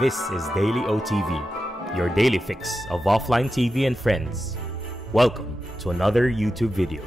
This is Daily OTV, your daily fix of offline TV and friends. Welcome to another YouTube video.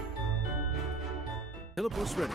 Teleport's ready.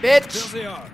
Bitch! They are.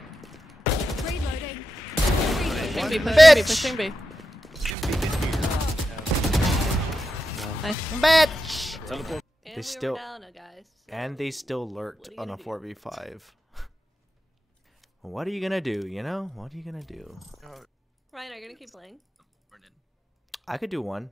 Reloading. Pushing B, pushing B, Bitch! pushing B. Bitch! Teleport. And They we still- down, guys. And they still lurked What are you on a 4v5. What are you gonna do, you know? What are you gonna do? Ryan, are you gonna keep playing? I could do one.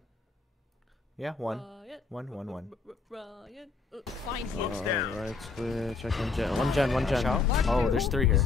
Yeah, one. Ryan. One, one, one. Ryan. Uh, Fine. Alright, switch. I can gen. One gen, one gen. Oh, there's three here.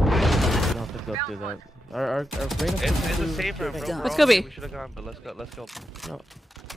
I don't think they'll do that. Our, our, our Reyna It's, it's a safer, bro. Let's go all- B. We should have gone, but let's go. Let's go. No,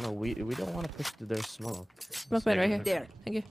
no, we we don't want to push to their smoke. Smoke mid right here. There. Thank you.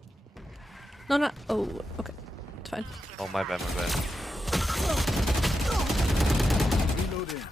No, no. Oh, okay. It's fine. Oh my bad, my bad. Reloading.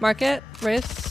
Market, race.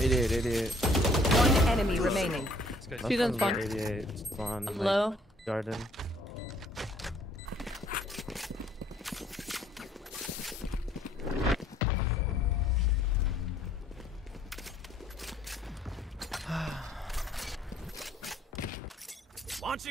Idiot, idiot. One enemy remaining. She's in Last spawn. one's 88. Spawn. I'm like, low. Garden.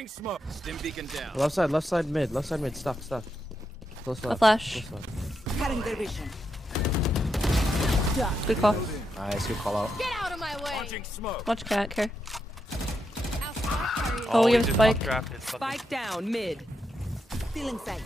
Launching smoke. Stim beacon down. Left side, left side mid, left side mid. Stop, stop. Close left. flash. Close left. Cutting their vision. Good call. Nice, good call out. Get out of my way. Smoke. Watch cat care. Our spike carrier. Oh, we have just spike. Spike down mid. Feeling sight.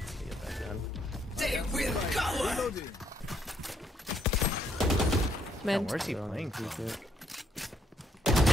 Reloading. Man, where's he playing the from? secret. Spike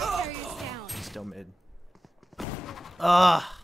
carrier's down. He's still mid. Ah.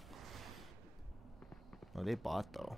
Oh, they bought though.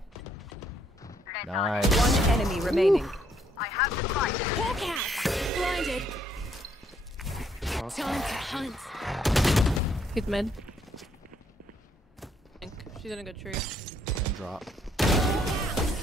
Nice. One enemy remaining. Hawkeye! Blinded! Time to hunt. He's mid. She's in a good tree. Drop.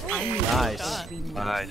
Nice. Shot. Nice.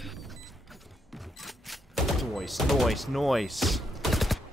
Noise, noise, noise.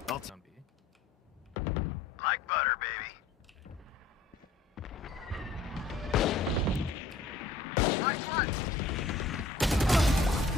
I'll tell B.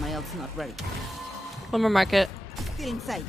My ult's not ready. One more market. Feeling sight.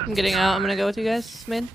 I'm getting out. I'm gonna go with you guys. Mid.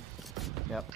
Yep.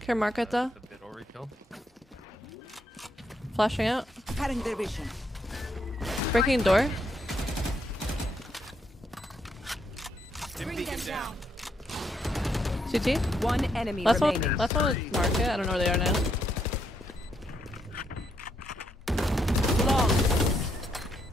Care market though. A bit overkill. Flashing out. Cutting their vision. Breaking door. Stim beacon down. CT. One enemy Last one. remaining. Last one was market. I don't know where they are now.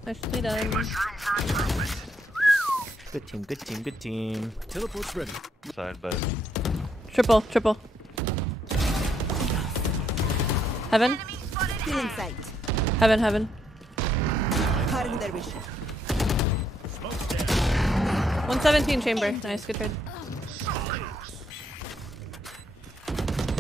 Nicely done. Good team, good team, good team. Teleport's ready. Side, but Triple. Triple. Heaven. Feeling sight. Heaven. Heaven. Cutting their vision. 117 chamber. Nice. Good trade.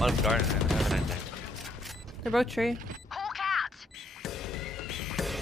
on garden. I haven't, I think. They're both tree.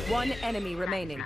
One enemy remaining.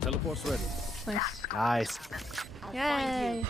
Teleport's ready. Nice. Nice. Yay.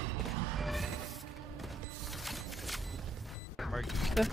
They're Cutting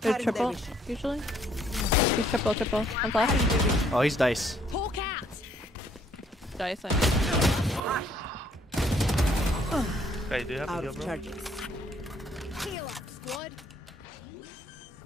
their triple, usually. He's triple, triple. I'm flash. Oh, he's dice. Hawk out! Dice. I Hey, do you have a Out heal, of bro? charges. Heal up, squad!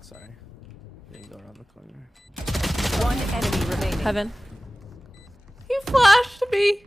Sorry. Didn't around the corner. One enemy remaining. Heaven. He flashed me.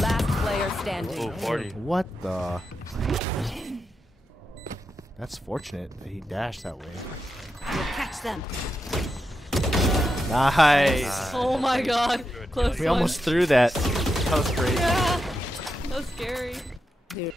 Last player standing. Oh, 40. What the? That's fortunate that he dashed that way. We'll catch them. Nice. Oh my god. Close We one. almost threw that. That was great. Yeah. That was scary. Dude.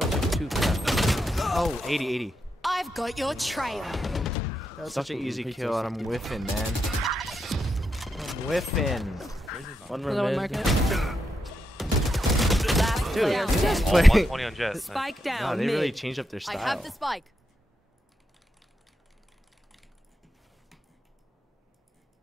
Oh, it's like two taps. Oh, 80, 80. I've got your trail. That was such an easy kill, and. I'm whiffing, man. I'm whiffing. One Another one remaining. Dude, player you guys standing. Oh, play. 120 on Jett. Spike down. Wow, they mid. really changed up their style. I have the spike.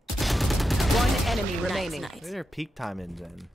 One enemy remaining. Look at their peak time in Zen.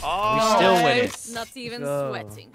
Oh, We still win it. Not even go. sweating.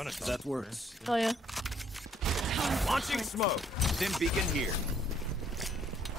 Gonna that works. Oh yeah. Launching smoke. Dim beacon here.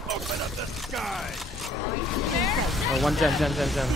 Open up the sky. Oh, one gen, gen, gen, gen.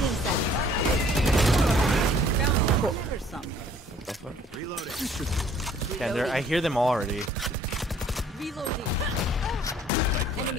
What the fuck? Reloading. Yeah, they're, I hear them already.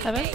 Heaven.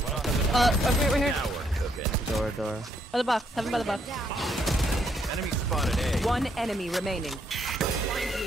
Uh, over here, right here. Now we're cooking. Door, door. By the box. Heaven by the box. Enemy spotted A. One enemy remaining.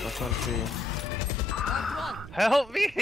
Last one tree. help me!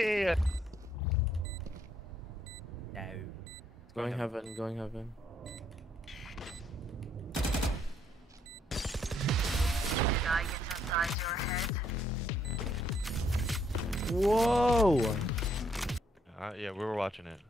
No. Going heaven, going heaven. Whoa! Uh, yeah, we were watching it.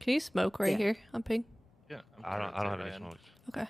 Can you smoke right Yeah. here on ping? Yeah. I don't. I don't have any smokes. Okay.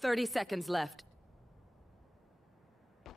Thirty seconds left.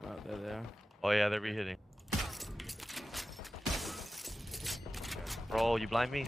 Oh, they're there. Oh yeah, they're re-hitting. Bro, you blind me?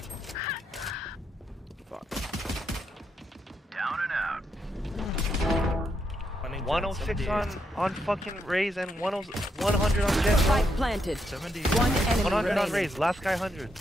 106 on on fucking Raze and 10 100 on Jett. bro. Spike planted. 70. One enemy 100 on remaining. Raze. Last guy 100.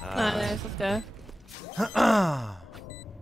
Nice. Uh, let's go.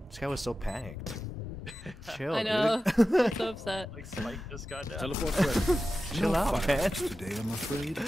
This guy was so panicked. Chill, I know. dude. I'm so upset. Like Spike just got down. Teleport ready. Chill out, man. Today, I'm afraid.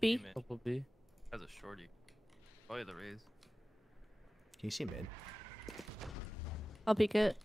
B. Couple B. That's a shorty. Oh yeah, the raise. Can you see mid? I'll peek it.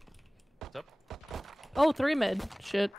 What's up? Oh, three mid. Shit.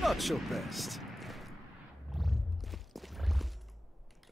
Not your best.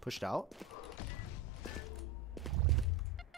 Pushed out?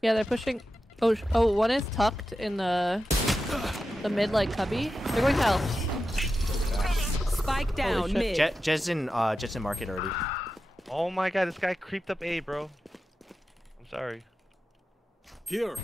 Yeah, they're pushing. Oh, sh- oh, one is tucked in the the mid like cubby. They're going to health. Spike down shit. mid. Jett, Jett's in, uh, Jett's in market already. Oh my god, this guy creeped up A, bro. I'm sorry. Here.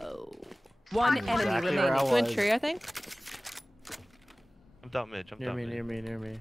Oh. One enemy Exactly where I remaining. Twin was. tree, I think. I'm down mid. I'm Near down me, mid. near me, near me.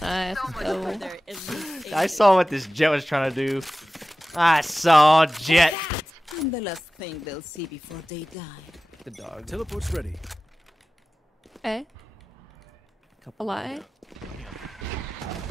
Nice. Oh. Let's go. I saw what this Jett was trying to do. I saw Jett. And The last thing they'll see before they die. The dog. Teleport's ready. A. A lie.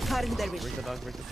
Cutting their Break the dog, break the dog.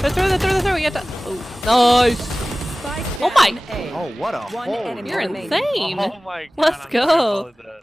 Throw, throw, the, throw, the, throw. You have to. Oh, nice. Oh my- Oh, what a One hole. enemy You're insane. Oh my god. Let's I'm go. sorry I called it that.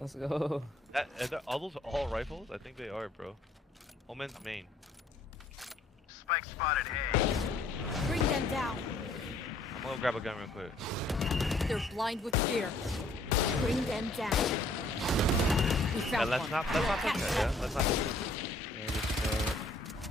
Let's go. That, are that- are those all rifles? I think they are, bro. Omen's main. Spike spotted A. Bring them down. I'm gonna grab a gun real quick. They're blind with fear. Bring them down. We let's not let's not push that. Yeah, let's not. Yeah,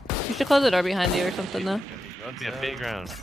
just, You should close the door behind you or something though. That'd be a big round.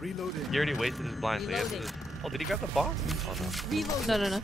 Reloading. He already wasted his blind, so he has to. Oh, did he grab the bomb? Oh no. Reload. No, no, no.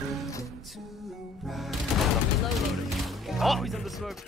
Reloading. Oh, he's in the smoke.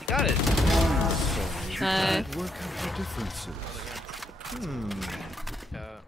He got it. Nice. Work out the differences. Uh,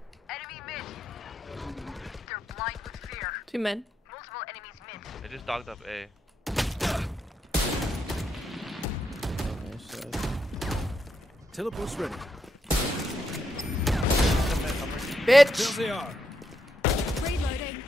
Two men. I just dogged up A. nice, teleport's ready. Bitch! There they are. Reloading.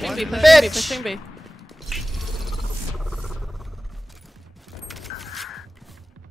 Pushing B, pushing B, Bitch. pushing B.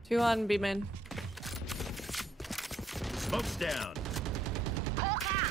Two on B main. Smoke's down.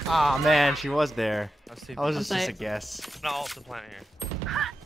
Ah man, she was there. I was just, just a site. guess. not all the planet here.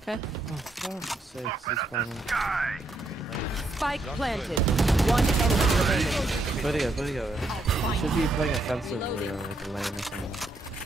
Okay. oh, fuck's sake, he's fine. Spike planted. One enemy remaining. Put it together, put it together. You should be playing offensively or with a lane or something.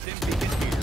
Dim beacon here.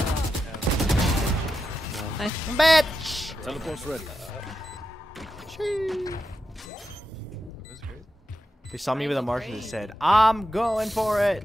Nice. Bitch! Teleport's ready. They saw me with a Marshal and said, I'm going for it.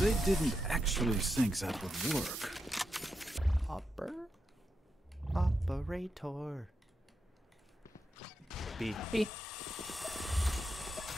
They didn't actually think that would work. Operator. B. B.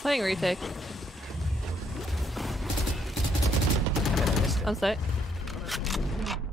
Playing retake. On site.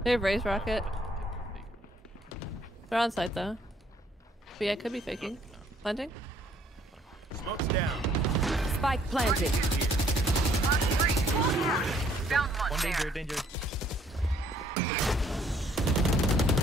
They have raised rocket. They're on site though. But yeah, could be faking. Planting? Smoke's down. Spike planted. One danger, danger.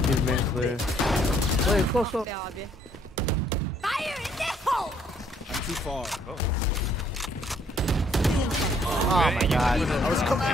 He's main clear. Wait, close up. Fire in the hole! Too far. Oh my god. I was coming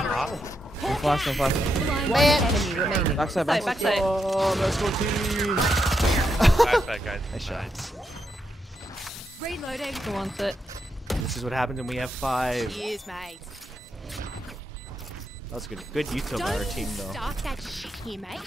I'm flashing, I'm flashing. One. Backside, backside. backside. Oh, let's go team. Nice back, guys. Nice shot. Reloading. Who wants it? This is what happens when we have five. Cheers, mate. That was good. Good YouTube by our team though. start that shit here, mate.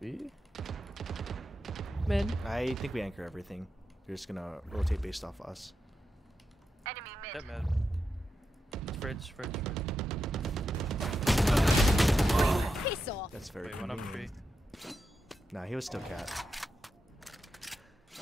B? Mid. I think we anchor everything. They're just gonna rotate based off us. Enemy mid. Fridge, fridge, fridge. Piss off. That's very Wait, one up convenient. three. Nah, he was still cat.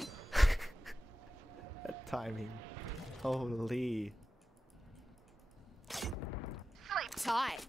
that timing. Holy. Sleep Tight.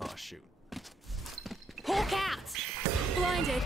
Oh shoot. Hawk. Blinded.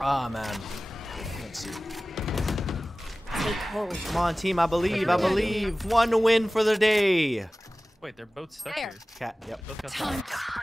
Ah man. Let's see. Take hold. Come on, team. I believe. I believe. One win for the day. Wait, they're both stuck There. here. Cat. Yep. Both got Time stuck. to hunt.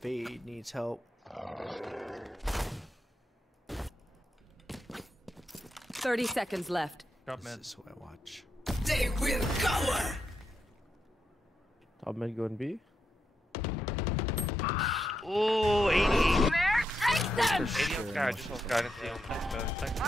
Fade needs help. Thirty seconds left. Drop This mid. is who I watch. They will cower. Top mid going B? Ooh, 88. Take them. 80 on Skye. Just on Skye. I didn't see him. Thanks, bro. Thanks.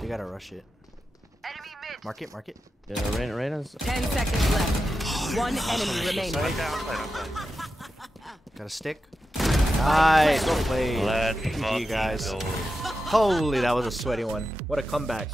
We gotta rush it. Mark it. Mark it. Yeah, Rain, Reyna's. Ten seconds left. One enemy remaining. Side down, side outside. Got a stick. Nice. Well played. Let's GG, guys. go. Holy, that was a sweaty one. What a comeback.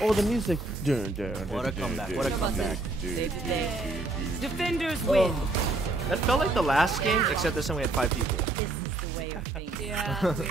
Oh, the music. Dun, dun, What a comeback. What a comeback. dun, Save. Defenders Oh. win. That felt like the last game, except this time we had five people. This is the way of things. Yeah.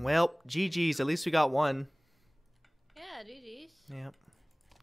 Well, GG's. At least we got one. Yeah, GG's. Yep.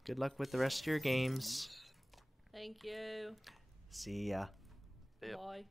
Good luck with the rest of your games. Thank you. See ya. Yep. Bye.